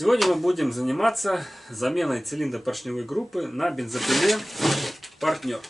Сегодня мы будем заниматься заменой цилиндра поршневой группы на бензопиле партнер.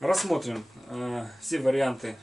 Рассмотрим э, все варианты,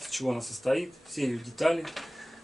из чего она состоит, все ее детали,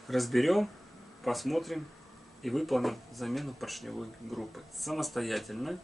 разберем, посмотрим и выполним замену поршневой группы самостоятельно,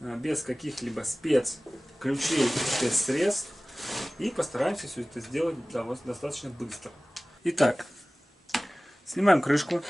э, без каких-либо спец ключей, спецсредств и постараемся все это сделать для вас достаточно быстро. Итак, Снимаем крышку.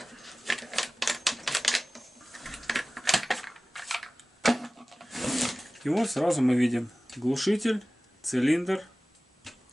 И вот сразу мы видим глушитель, цилиндр,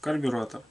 карбюратор.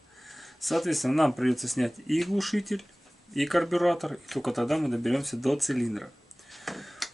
Соответственно, нам придется снять и глушитель, и карбюратор, и только тогда мы доберемся до цилиндра.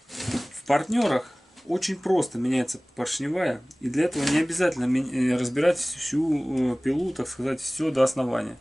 В партнерах очень просто меняется поршневая, и для этого не обязательно э, разбирать всю э, пилу, так сказать, все до основания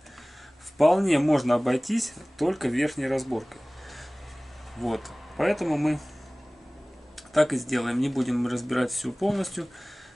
вполне можно обойтись только верхней разборкой. Вот. Поэтому мы так и сделаем. Не будем разбирать всю полностью.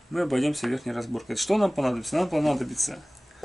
Мы обойдемся верхней разборкой. Что нам понадобится? Нам понадобится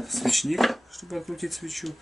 свечник, чтобы открутить свечу.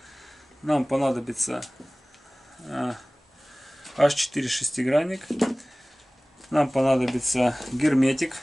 Нам понадобится H4 шестигранник. Нам понадобится герметик.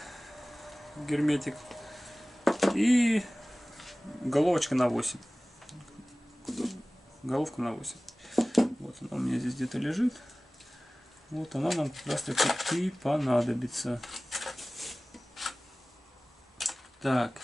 Герметик. И головочка на 8 головка на 8. Вот она у меня здесь где-то лежит. Вот она нам как раз таки и понадобится. Так.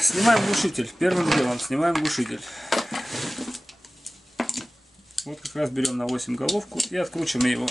Снимаем глушитель. Первым делом снимаем глушитель. Вот как раз берем на 8 головку и откручиваем его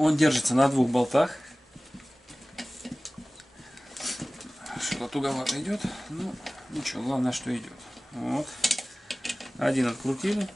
Он держится на двух болтах. Что-то туговато идет. Ну, ничего, главное, что идет. Вот. Один открутили.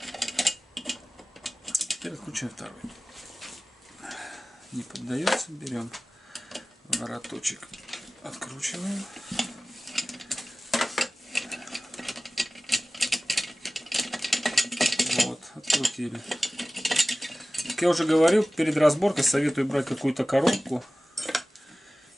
Теперь откручиваем второй. Не поддается. Берем вороточек. Откручиваем. Вот, открутили. Как я уже говорил, перед разборкой советую брать какую-то коробку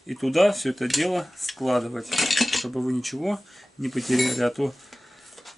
и туда все это дело складывать, чтобы вы ничего не потеряли, а то,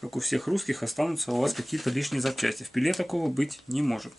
как у всех русских, останутся у вас какие-то лишние запчасти. В пиле такого быть не может.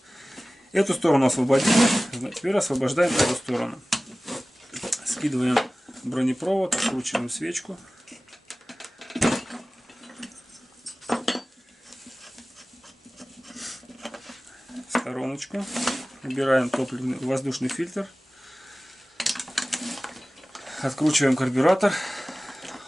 Эту сторону освободили, теперь освобождаем эту сторону. Скидываем бронепровод, откручиваем свечку. Стороночку. Убираем топливный воздушный фильтр. Откручиваем карбюратор.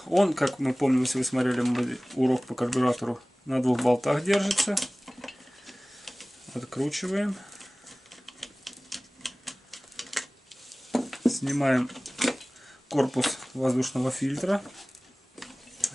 Он, как мы помним, если вы смотрели урок по карбюратору, на двух болтах держится. Откручиваем. Снимаем корпус воздушного фильтра.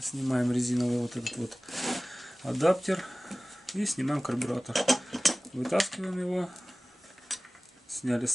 Снимаем резиновый вот этот вот адаптер. И снимаем карбюратор. Вытаскиваем его. Сняли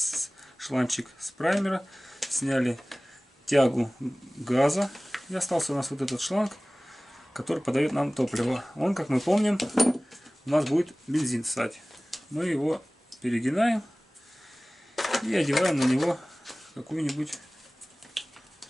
шланчик с праймера. Сняли тягу газа. И остался у нас вот этот шланг, который подает нам топливо. Он, как мы помним, у нас будет бензин ссать. Мы его перегинаем и одеваем на него какую-нибудь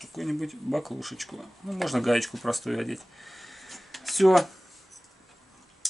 какую-нибудь баклушечку. Ну, можно гаечку простую одеть. Все.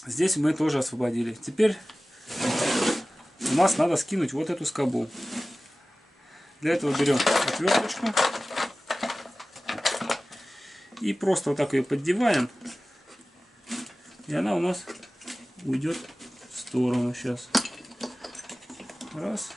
Здесь мы тоже освободили. Теперь у нас надо скинуть вот эту скобу. Для этого берем отверточку и просто вот так ее поддеваем. И она у нас уйдет в сторону сейчас. Раз.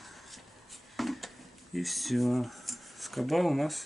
И все. Скоба у нас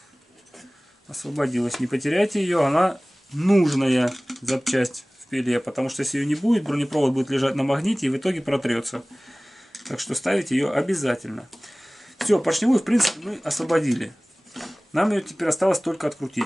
освободилась. Не потеряйте ее, она нужная запчасть в пиле, потому что если ее не будет, бронепровод будет лежать на магните и в итоге протрется. Так что ставить ее обязательно. Все, поршневую в принципе мы освободили. Нам ее теперь осталось только открутить.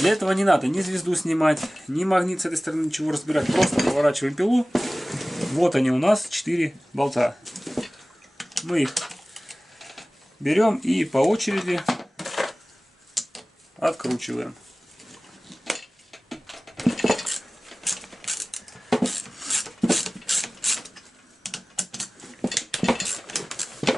Для этого не надо ни звезду снимать, ни магнит с этой стороны, ничего разбирать. Просто поворачиваем пилу. Вот они у нас, 4 болта. Мы их берем и по очереди откручиваем.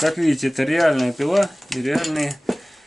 Как видите, это реальная пила и реальные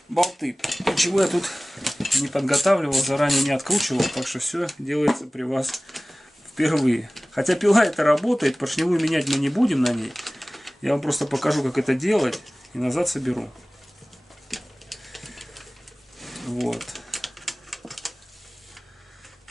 болты. Ничего я тут не подготавливал, заранее не откручивал, так что все делается при вас впервые. Хотя пила это работает, поршневую менять мы не будем на ней. Я вам просто покажу, как это делать и назад соберу. Вот.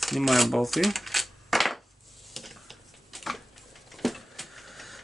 Снимаем болты.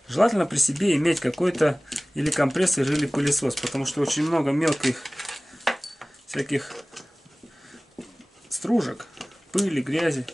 Желательно при себе иметь какой-то или компрессор, или пылесос, потому что очень много мелких всяких стружек, пыли, грязи.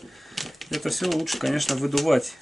Это все лучше, конечно, выдувать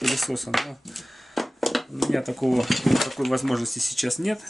пылесосом. Но у меня такого, такой возможности сейчас нет,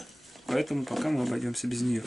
поэтому пока мы обойдемся без нее.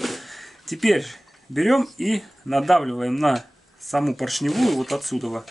Теперь берем и надавливаем на саму поршневую вот отсюда.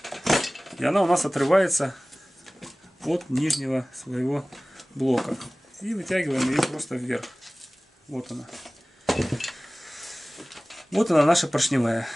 И она у нас отрывается от нижнего своего блока. И вытягиваем ее просто вверх. Вот она. Вот она наша поршневая.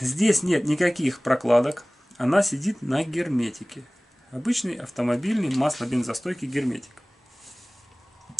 Здесь нет никаких прокладок. Она сидит на герметике. Обычный автомобильный масло-бензостойкий герметик.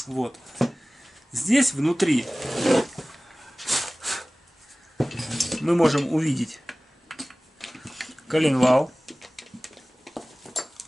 Вот. Здесь внутри мы можем увидеть коленвал.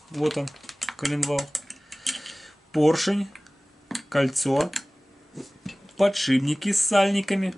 Вот он, коленвал. Поршень, кольцо, подшипники с сальниками.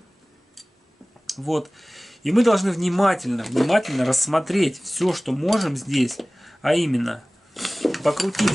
Вот. И мы должны внимательно, внимательно рассмотреть все, что можем здесь. А именно, покрутить,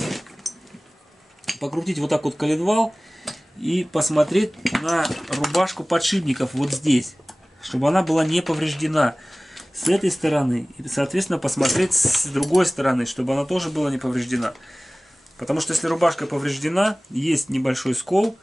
покрутить вот так вот коленвал и посмотреть на рубашку подшипников вот здесь, чтобы она была не повреждена с этой стороны и, соответственно, посмотреть с другой стороны, чтобы она тоже была не повреждена. Потому что если рубашка повреждена, есть небольшой скол,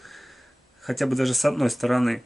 хотя бы даже с одной стороны,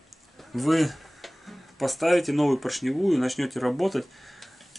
вы поставите новую поршневую, начнете работать,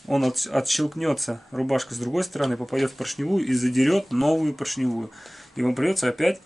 он от, отщелкнется, рубашка с другой стороны попадет в поршневую и задерет новую поршневую. И вам придется опять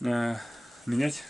э, менять,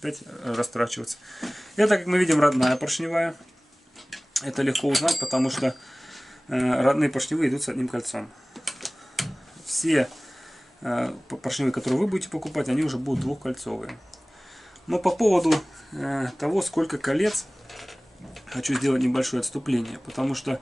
опять растрачиваться. Это, как мы видим, родная поршневая. Это легко узнать, потому что э, родные поршневые идут с одним кольцом. Все э, поршневые, которые вы будете покупать, они уже будут двухкольцовые. Но по поводу э, того, сколько колец, хочу сделать небольшое отступление. Потому что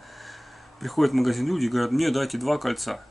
приходят в магазин люди и говорят, мне дайте два кольца.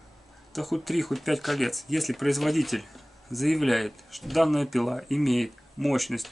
Да хоть три, хоть пять колец. Если производитель заявляет, что данная пила имеет мощность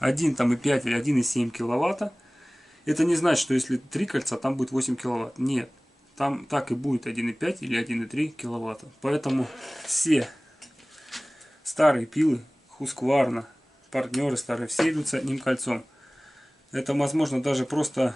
1,5 или 1,7 киловатта, это не значит, что если 3 кольца, там будет 8 киловатт. Нет. Там так и будет 1,5 или 1,3 киловатта. Поэтому все старые пилы, Husqvarna, партнеры старые, все идут с одним кольцом. Это, возможно, даже просто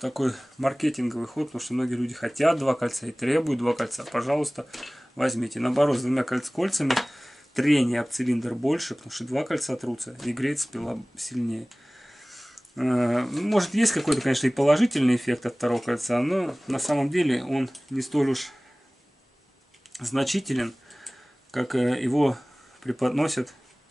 такой маркетинговый ход, потому что многие люди хотят два кольца и требуют два кольца. Пожалуйста, возьмите. Наоборот, с двумя кольцами трение об цилиндр больше, потому что два кольца трутся и греется пила сильнее. Э, может, есть какой-то, конечно, и положительный эффект от второго кольца, но на самом деле он не столь уж значителен, как э, его преподносят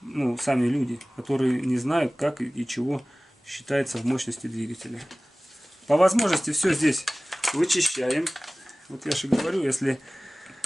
ну, сами люди, которые не знают, как и чего считается в мощности двигателя. По возможности все здесь вычищаем. Вот я же говорю, если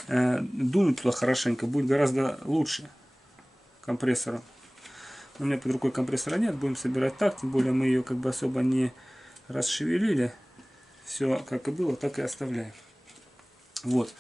э, дунуть туда хорошенько, будет гораздо лучше компрессором. У меня под рукой компрессора нет, будем собирать так, тем более мы ее как бы особо не расшевелили. Все как и было, так и оставляем. Вот.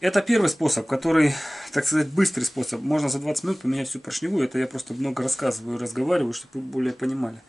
Это первый способ, который, так сказать, быстрый способ. Можно за 20 минут поменять всю поршневую. Это я просто много рассказываю, разговариваю, чтобы вы более понимали.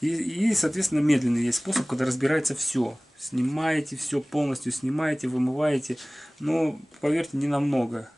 И, и, соответственно, медленный есть способ, когда разбирается все. Снимаете все полностью, снимаете, вымываете. Но, поверьте, не намного.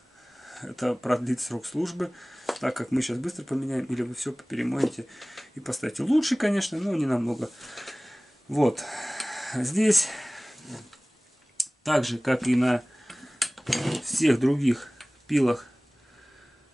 Это продлит срок службы так как мы сейчас быстро поменяем, или вы все перемоете и поставите. Лучше, конечно, но не намного. Вот. Здесь, так же, как и на всех других пилах,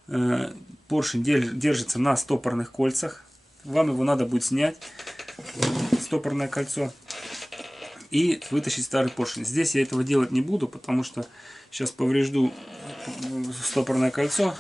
э, поршень держится на стопорных кольцах. Вам его надо будет снять, стопорное кольцо, и вытащить старый поршень. Здесь я этого делать не буду, потому что сейчас поврежду стопорное кольцо,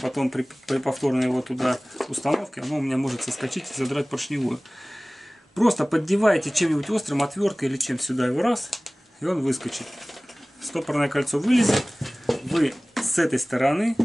потом при, при повторной его туда установке, оно у меня может соскочить и задрать поршневую. Просто поддеваете чем-нибудь острым, отверткой или чем сюда его раз, и он выскочит. Стопорное кольцо вылезет, вы с этой стороны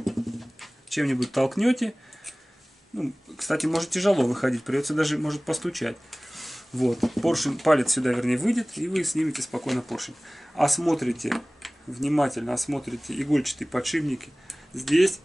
чем-нибудь толкнете. Ну, кстати, может тяжело выходить, придется даже, может, постучать. Вот, поршень, палец сюда, вернее, выйдет, и вы снимете спокойно поршень. Осмотрите, внимательно осмотрите игольчатые подшипники. Здесь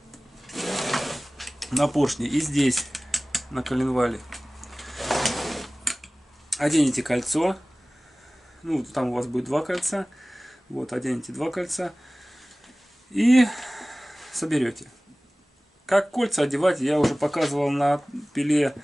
на поршне и здесь на коленвале. Оденете кольцо. Ну, там у вас будет два кольца. Вот, оденете два кольца. И соберете. Как кольца одевать, я уже показывал на пиле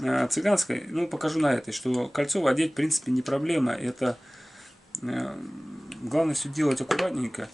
э, цыганской. Ну, покажу на этой, что кольцо одеть, в принципе, не проблема. Это э, главное все делать аккуратненько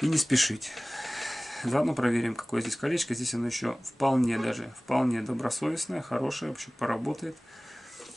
и не спешить. Заодно проверим, какое здесь колечко. Здесь оно еще вполне даже, вполне добросовестное, хорошее, вообще поработает.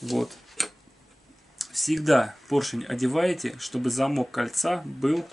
Вот. Всегда поршень одеваете, чтобы замок кольца был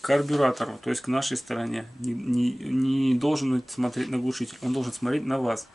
к карбюратору, то есть к нашей стороне. Не, не, не должен смотреть на глушитель, он должен смотреть на вас.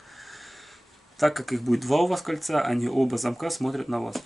Так как их будет два у вас кольца, они оба замка смотрят на вас.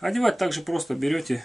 Одевать также просто берете,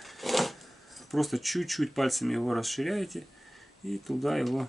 просто чуть-чуть пальцами его расширяете и туда его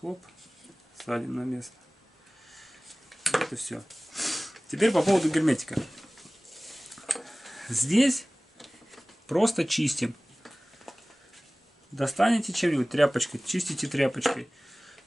Хлоп. Садим на место. Это все. Теперь по поводу герметика. Здесь просто чистим. Достанете чем-нибудь тряпочкой, чистите тряпочкой.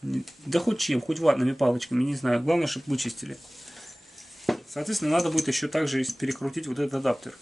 Да хоть чем, хоть ватными палочками, не знаю. Главное, чтобы вычистили. Соответственно, надо будет еще также перекрутить вот этот адаптер.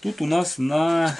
Тут у нас на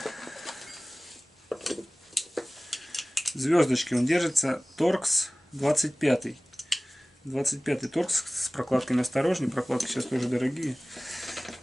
звездочки он держится торкс 25 25 торкс с прокладками осторожней прокладки сейчас тоже дорогие.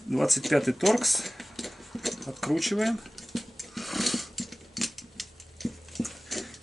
25 торкс откручиваем.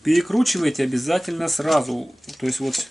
Перекручивайте обязательно сразу то есть вот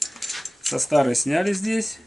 со старой сняли здесь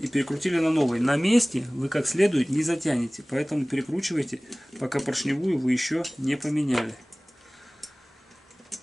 и перекрутили на новый на месте вы как следует не затянете поэтому перекручивайте пока поршневую вы еще не поменяли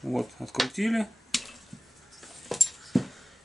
вот, открутили.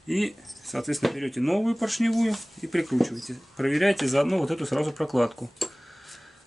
И, соответственно, берете новую поршневую и прикручиваете. Проверяйте заодно вот эту сразу прокладку.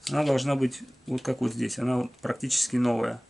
Она должна быть вот как вот здесь. Она практически новая.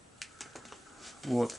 Вот.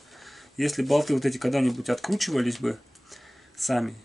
Если болты вот эти когда-нибудь откручивались бы сами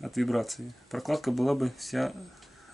от вибрации, прокладка была бы вся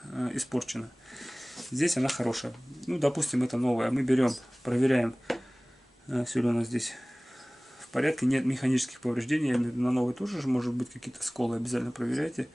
э, испорчена. Здесь она хорошая. Ну, допустим, это новая. Мы берем, проверяем, э, все ли у нас здесь в порядке, нет механических повреждений, на новой тоже может быть какие-то сколы, обязательно проверяйте.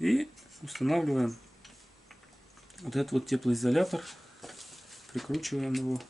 И устанавливаем вот этот вот теплоизолятор, прикручиваем его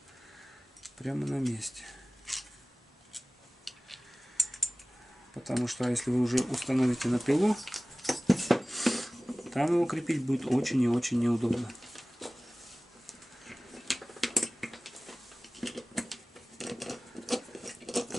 прямо на месте. Потому что если вы уже установите на пилу, там его крепить будет очень и очень неудобно.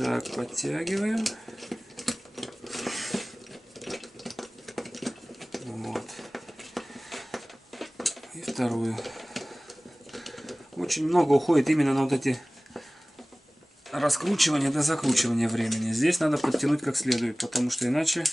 Так, подтягиваем. Вот. И вторую. Очень много уходит именно на вот эти раскручивания до закручивания времени. Здесь надо подтянуть как следует, потому что иначе,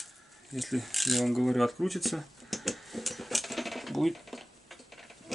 если я вам говорю открутится, будет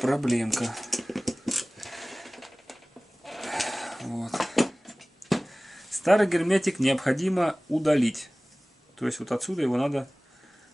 проблемка. Старый герметик необходимо удалить. То есть вот отсюда его надо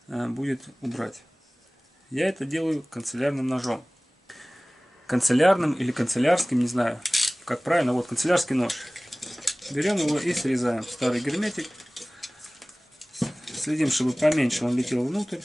э, будет убрать. Я это делаю канцелярным ножом. Канцелярным или канцелярским, не знаю, как правильно. Вот канцелярский нож. Берем его и срезаем старый герметик. Следим, чтобы поменьше он летел внутрь.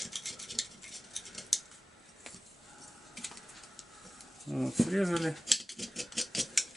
Вот, срезали.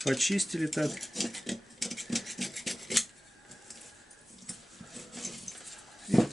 Почистили так.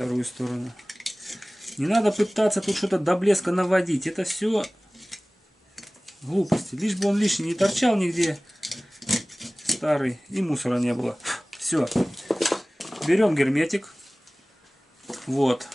Вторую сторону. Не надо пытаться тут что-то до блеска наводить. Это все глупости. Лишь бы он лишний не торчал нигде. Старый. И мусора не было. Все. Берем герметик. Вот.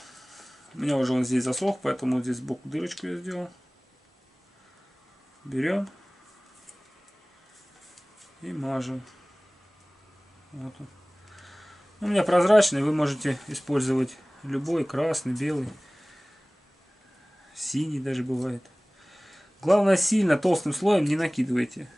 У меня уже он здесь засох, поэтому здесь сбоку дырочку я сделал. Берем. И мажем. Вот он. У меня прозрачный, вы можете использовать любой, красный, белый, синий даже бывает. Главное, сильно толстым слоем не накидывайте,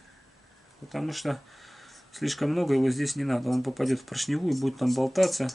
потому что слишком много его здесь не надо. Он попадет в поршневую, будет там болтаться.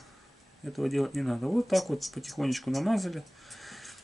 этого делать не надо. Вот так вот потихонечку намазали.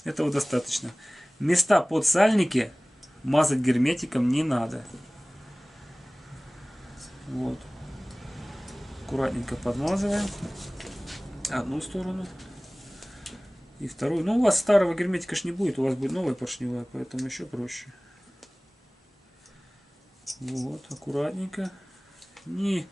Этого достаточно. Места под сальники мазать герметиком не надо. Вот. Аккуратненько подмазываем одну сторону и вторую. Ну, у вас старого герметика ж не будет, у вас будет новая поршневая, поэтому еще проще. Вот, аккуратненько. Ни,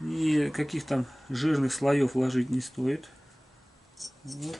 ни каких там жирных слоев ложить не стоит. Вот.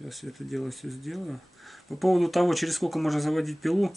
Сейчас я это дело все сделаю. По поводу того, через сколько можно заводить пилу,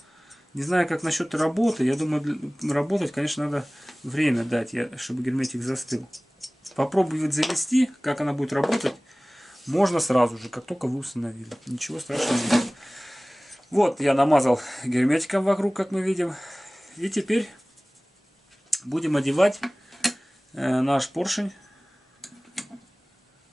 не знаю, как насчет работы. Я думаю, работать, конечно, надо время дать, чтобы герметик застыл. Попробовать завести, как она будет работать, можно сразу же, как только вы установили. Ничего страшного нет. Вот, я намазал герметиком вокруг, как мы видим. И теперь будем одевать э, наш поршень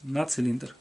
на цилиндр.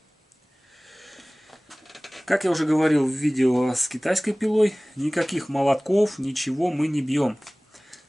Как я уже говорил в видео с китайской пилой, никаких молотков, ничего мы не бьем.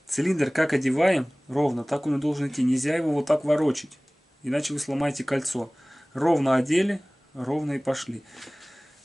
Цилиндр как одеваем, ровно, так он и должен идти. Нельзя его вот так ворочить, иначе вы сломаете кольцо. Ровно одели, ровно и пошли.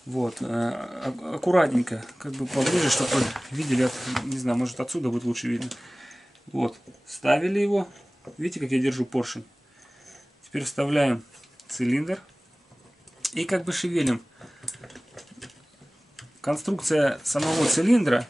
Вот, э, аккуратненько, как бы поближе, чтобы видели, не знаю, может отсюда будет лучше видно. Вот, ставили его, видите, как я держу поршень. Теперь вставляем цилиндр и как бы шевелим конструкция самого цилиндра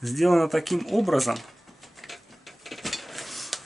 сделана таким образом,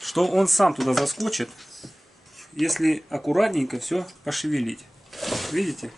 что он сам туда заскочит, если аккуратненько все пошевелить. Видите?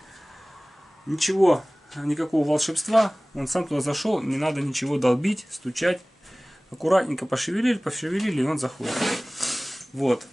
Ничего, никакого волшебства. Он сам туда зашел, не надо ничего долбить, стучать. Аккуратненько пошевелили, пошевелили, и он заходит. Вот.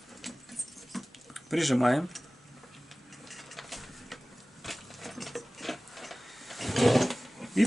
Прижимаем.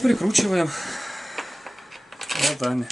Прикручиваем болтами.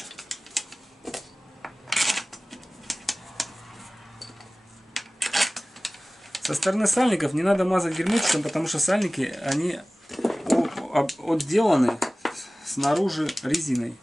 Со стороны сальников не надо мазать герметиком, потому что сальники, они отделаны снаружи резиной.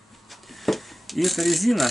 И эта резина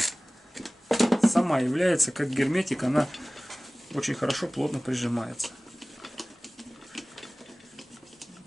сама является как герметик, она очень хорошо плотно прижимается.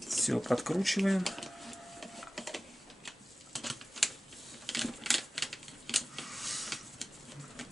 Все, подкручиваем.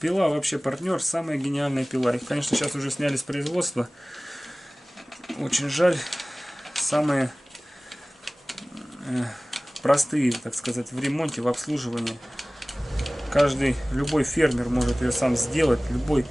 Пила вообще партнер, самая гениальная пила. Их, конечно, сейчас уже сняли с производства. Очень жаль. Самые э, простые, так сказать, в ремонте, в обслуживании. Каждый, любой фермер может ее сам сделать. Любой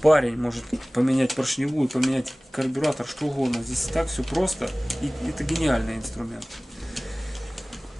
парень может поменять поршневую, поменять карбюратор, что угодно. Здесь так все просто. И это гениальный инструмент.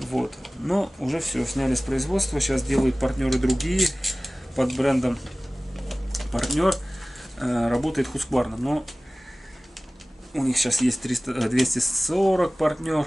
Вот. Но уже все, сняли с производства. Сейчас делают партнеры другие под брендом партнер э, работает Husqvarna, но у них сейчас есть 300, 240 партнер,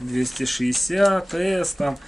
260 S, там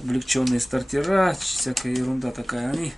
облегченные стартера, всякая ерунда такая. Они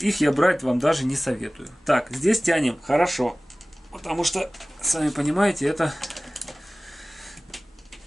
их я брать вам даже не советую. Так, здесь тянем хорошо, потому что, сами понимаете, это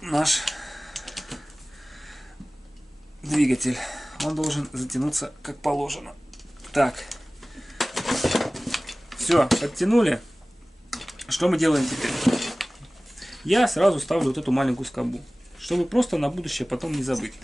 наш двигатель он должен затянуться как положено. Так. Все, подтянули. Что мы делаем теперь? Я сразу ставлю вот эту маленькую скобу, чтобы просто на будущее потом не забыть.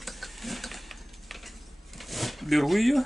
Беру ее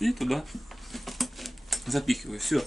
и туда запихиваю. Все.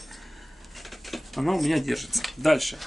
Она у меня держится. Дальше.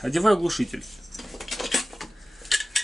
Одеваю глушитель.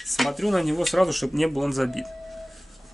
Смотрю на него сразу, чтобы не был он забит.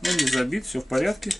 Ну, не забит, все в порядке.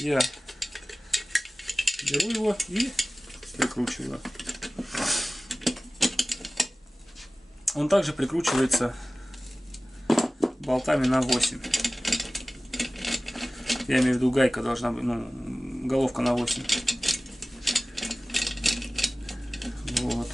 Я беру его и прикручиваю. Он также прикручивается болтами на 8. Я имею в виду гайка должна быть, ну, головка на 8. Вот.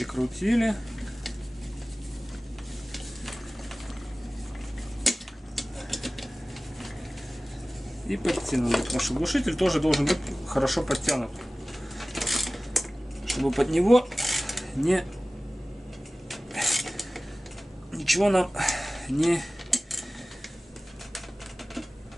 Прикрутили. и подтянули. Потому глушитель тоже должен быть хорошо подтянут. чтобы под него не ничего нам не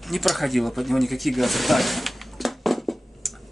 не проходило под него никакие газы. Так,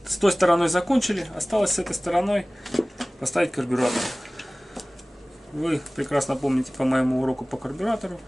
с той стороной закончили, осталось с этой стороной поставить карбюратор. Вы прекрасно помните по моему уроку по карбюратору.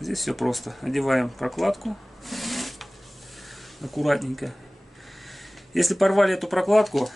Здесь все просто. Одеваем прокладку аккуратненько. Если порвали эту прокладку,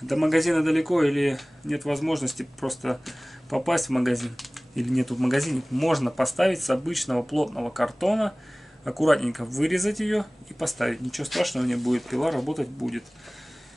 до магазина далеко или нет возможности просто попасть в магазин, или нету в магазине, можно поставить с обычного плотного картона, аккуратненько вырезать ее и поставить. Ничего страшного не будет, пила работать будет.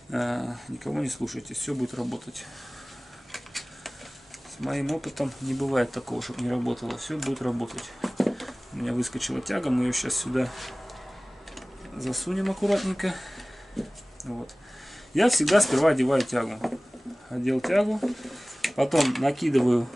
Э, никого не слушайте, все будет работать. С моим опытом не бывает такого, чтобы не работало. Все будет работать. У меня выскочила тяга, мы ее сейчас сюда засунем аккуратненько. Вот. Я всегда сперва одеваю тягу. Одел тягу, потом накидываю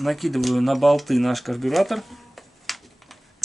накидываю на болты наш карбюратор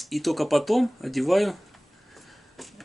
и только потом одеваю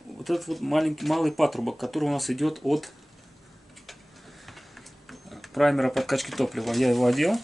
вот этот вот маленький малый патрубок, который у нас идет от праймера подкачки топлива. Я его одел.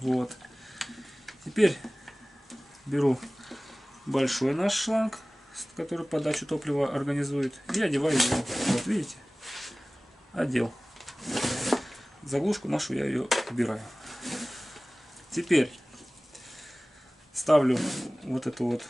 Вот. Теперь беру большой наш шланг, который подачу топлива организует, и одеваю его. Вот видите? Одел. Заглушку нашу я ее убираю. Теперь ставлю вот эту вот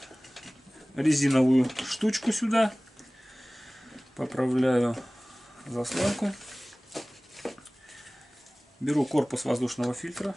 резиновую штучку сюда. Поправляю заслонку. Беру корпус воздушного фильтра.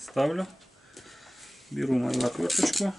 Ставлю. Беру мою отверточку.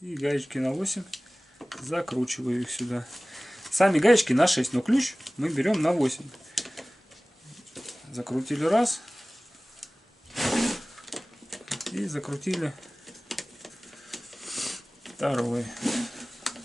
И гаечки на 8. Закручиваю их сюда. Сами гаечки на 6, но ключ мы берем на 8. Закрутили раз. И закрутили второй.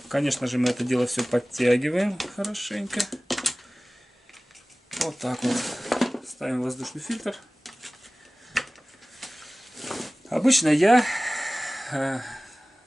Конечно же мы это дело все подтягиваем хорошенько. Вот так вот. Ставим воздушный фильтр. Обычно я э,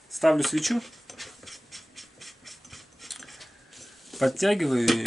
ставлю свечу, подтягиваю ее,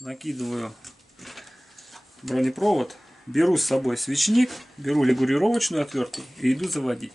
накидываю бронепровод, беру с собой свечник, беру регулировочную отвертку и иду заводить.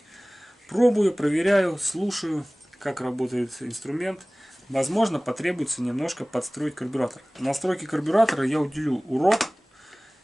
Пробую, проверяю, слушаю, как работает инструмент. Возможно, потребуется немножко подстроить карбюратор. настройки карбюратора я уделю урок.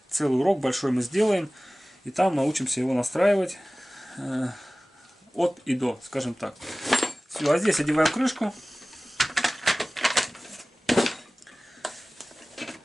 Целый урок большой мы сделаем. И там научимся его настраивать э, от и до, скажем так. Все, а здесь одеваем крышку.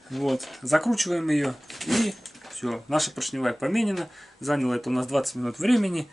Вот, закручиваем ее и все. Наша поршневая поменена. Заняло это у нас 20 минут времени.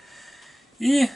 И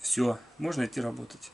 все, можно идти работать.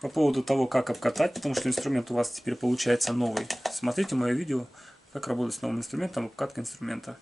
По поводу того, как обкатать, потому что инструмент у вас теперь получается новый. Смотрите мое видео, как работать с новым инструментом, обкатка инструмента.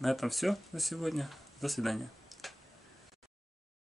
На этом все на сегодня. До свидания.